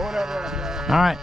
All right.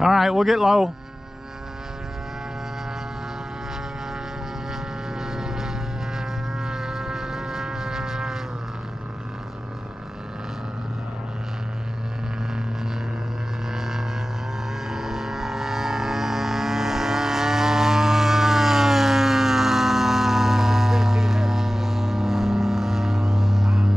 All right, we'll get low.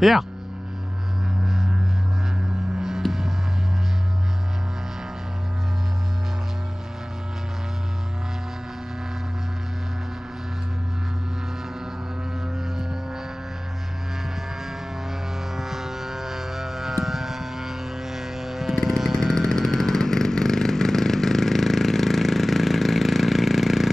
Yeah.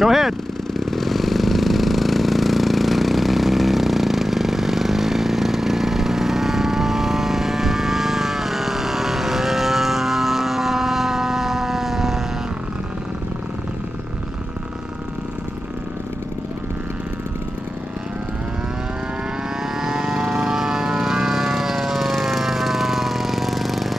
Go ahead.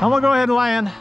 I'm gonna go ahead and land.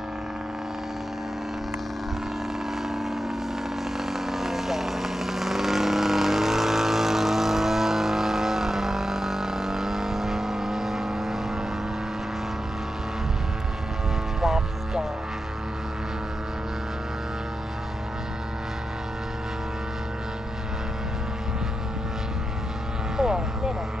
Four minutes.